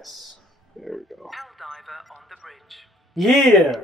this. There we go. Helldiver on the bridge. Yeah!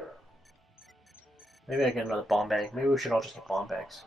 Maybe I get another bomb bag. Maybe we should all just get bomb bags.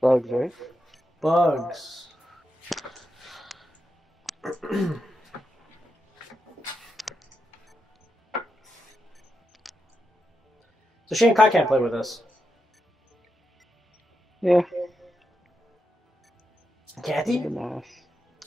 Bugs, right? Bugs. so Shane Kai can't play with us. Yeah. Can't he? Nice.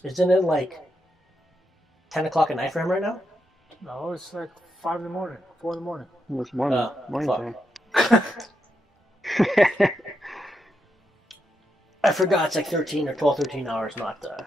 Isn't it like 10 o'clock at night for him right now? No, it's like five in the morning, four in the morning. This morning. Oh, morning fuck. time. I forgot it's like 13 or 12, 13 hours, not uh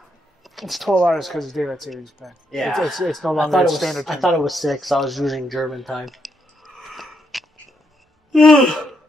It's twelve hours because it's daylight savings back. Yeah. it's, it's, it's no I longer thought, it was, standard I thought it was 6. I was using German time.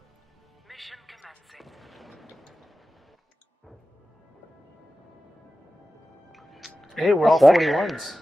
hey, we're all Fuck. forty ones.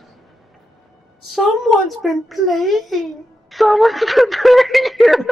Someone's been playing. Someone's been playing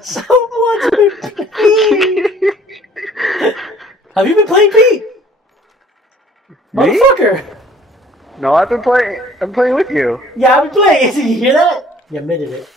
Someone's been playing. Have you been playing Pete? Me? Motherfucker! No, I've been playing. I'm playing with you. Yeah, I've been playing. Did you hear that? You admitted it.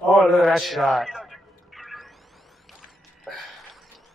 Oh, look at that shot.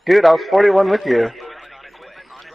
Dude, I was 41 with you.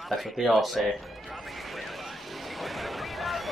That's what they all say.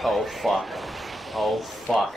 Oh fuck. Oh fuck.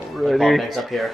Bomb Ready? bags up here.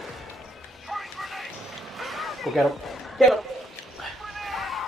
Go get him. Get him.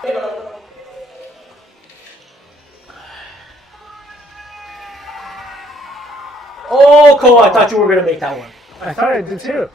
Get him. Oh, Cole, I thought you were gonna make that one. I thought I did too.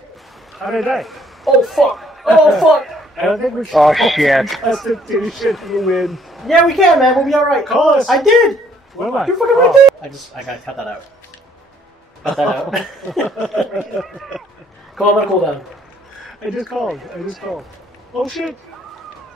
How did I? Oh fuck. Oh fuck. I don't think we should. Oh shit. Constitution to win. Yeah, we can, man. We'll be all right. Call us. I did. What am I? You're fucking Oh. right there. I just, I gotta cut that out. Cut that out. Come on, I'm cool down. I just called. I just called. Oh shit.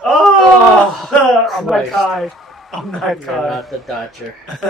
Oh! I'm not Christ. Kai. I'm not You're Kai. not the Dodger.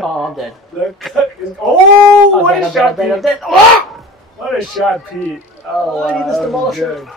oh, I'm dead. Look. Oh, I'm what dead, a I'm shot, dead, I'm Pete. dead, I'm dead. Ah! What a shot, Pete. Oh, Oh, I need wow, this demolisher. good.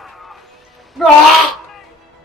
Ah!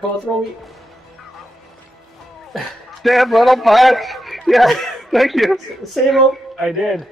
Come on, throw me. Damn little punch. Yeah, thank you. Same old. I did.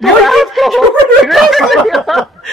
You asshole.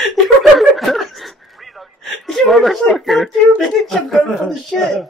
You were just like, Motherfucker. fuck you, bitch. I'm going for the shit.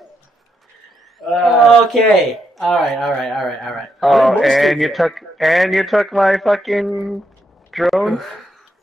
Uh, Okay. All right. All right. All right. All right. Oh, What and we you took and you took my fucking drone.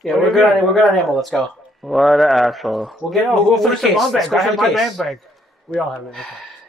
Yeah, What we're good. On, mean? we're good on ammo. Let's go. What an asshole. We'll get. no, we'll go for the where's the case. bomb Let's bag? go I for have the my case. bag bag. We all have it. Okay.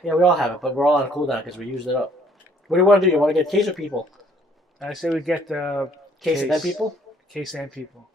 Yeah, we all have it, but we're all on cooldown because we used it up. What do you want to do? You want to get case or people? I say we get the Case, and then people. Case and people.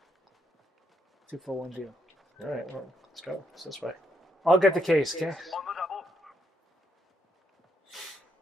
Two for one deal. All right. Well, let's go. It's this way. I'll get the case, okay?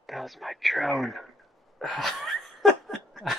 That was my drone.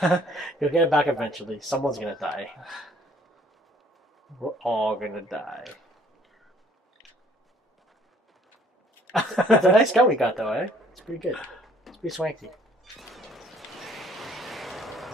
You'll get it back eventually. Someone's gonna die. We're all gonna die. it's a nice gun we got though, eh? It's pretty good. It's pretty swanky.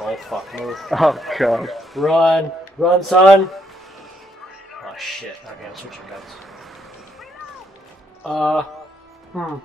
Oh fuck, move. Oh god. Run! Run, son! Oh shit. Okay, I'm switching guns. Uh, hmm.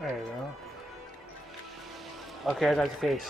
There you go. Okay, I got the case.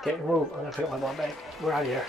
Okay, move. I'm gonna pick up my bomb back. We're out of here.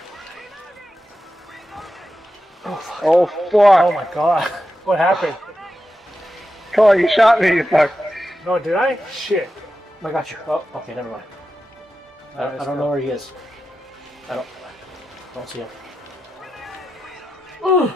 Oh fuck. Oh Oh my god. What happened? Cole, you shot me, you fuck. No, did I? Shit. I got you. Oh, okay, never mind. I, Alright, I don't go. know where he is. I don't. Don't see him. Ugh.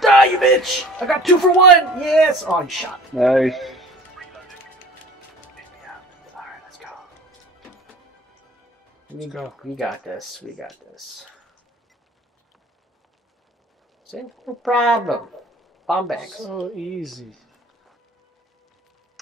Die, you bitch! I got two for one. Yes. Oh, you shot. me. Nice. All right, let's go. We, Let's go. we got this. We got this. See, no problem. Bomb bags. So easy.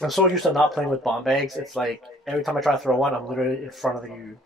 I'm so used to not playing with bomb bags. It's like every time I try to throw one, I'm literally in front of you.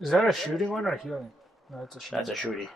Is that a shooting one or a healing? No, it's a shooting. That's a shooting.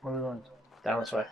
Where are we going? Down this way.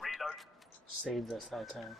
reload Saved us that time.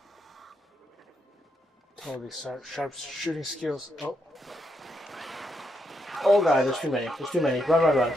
Totally sharp, sharp shooting skills. Oh, Oh god, there's too many. There's too many. Run, run, run.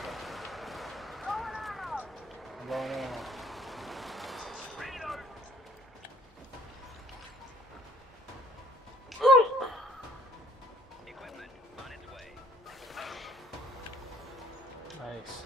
Nice.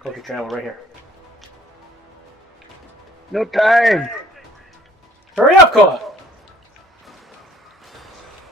Go get your ammo right here. No time. Hurry up, Koa!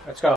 Let's go.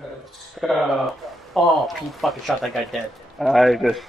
Let's go. Oh, Pete fucking shot that guy dead. I just.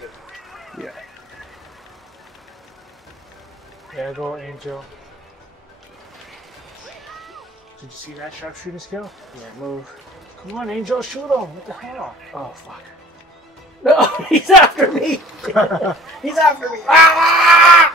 Yeah. There go, Angel. Did you see that sharp shooting skill? Yeah, move. Come on, Angel, shoot him! What the hell? Oh, fuck. No, he's after me! he's after me! Ah!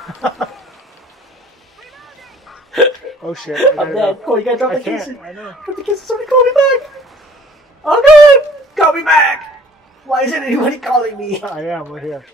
Oh shit! I I'm dead. Cole, you gotta drop I the can't. I know. Drop the keys. Somebody call me back! Oh, God! Call me back! Why isn't anybody calling me? I am. We're here.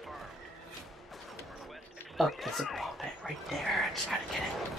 Oh, there's a ball bag right there. I just gotta get it.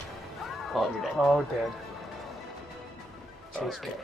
Oh, you're dead. Oh, dead. Chase Okay. me.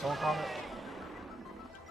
Don't call it.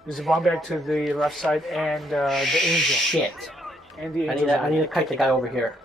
There's a bomb bag to the left side and uh, the angel. Shit. And the I angel. need, to, I need to kite the guy over here.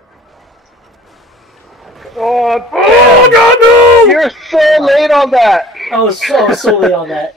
Oh, oh God, no! You're so late on that. I was so, so late on that.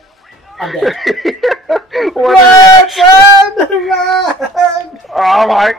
I'm dead. Run, run, run, oh my.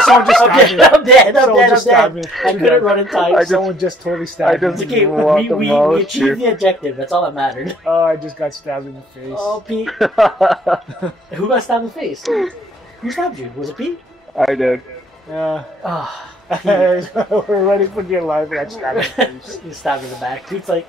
Oh, Someone just I'm stabbed dead, me. I'm dead, I'm Someone dead, I'm dead. I couldn't run in time. I just- Someone just totally stabbed just- It's me. okay, we, we, we achieved the objective. That's all that mattered. Oh, I just got stabbed in the face. Oh, Pete. Who got stabbed in the face? Who stabbed you? Was it Pete? I did. Yeah. Ah, We're ready for your life. I got stabbed in the face. he stabbed in the back. Pete's like,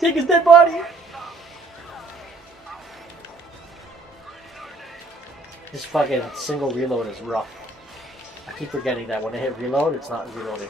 take his dead body. This fucking single reload is rough. I keep forgetting that when I hit reload, it's not reloading.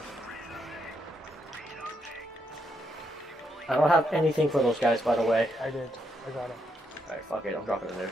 I don't have anything for those guys, by the way. I did. I got him. Alright, fuck it, I'm dropping a nuke.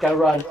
Gotta run.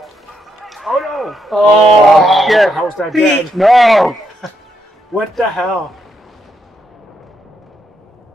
Oh no! Oh, oh shit. How's that dead? No. What the hell?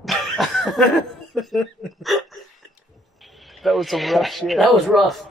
That was some rough shit. that was rough.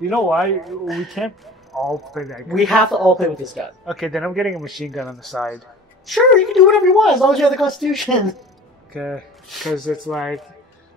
You know why? We can't all play that game. We have to all play with this gun. Okay, then I'm getting a machine gun on the side. Sure, you can do whatever you want as long as you have the Constitution. Okay, because it's like,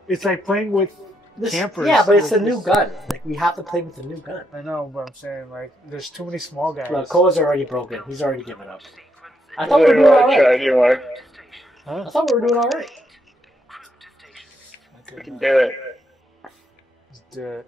it's like playing with This- campers. yeah, but it's with a new gun. Like we have to play with the new gun. I know, but I'm saying like, there's too many small guys. Look, Koa's already broken. He's already given up. I thought we were doing all right. anyway. I thought we were doing all right. We can do it. let's do it.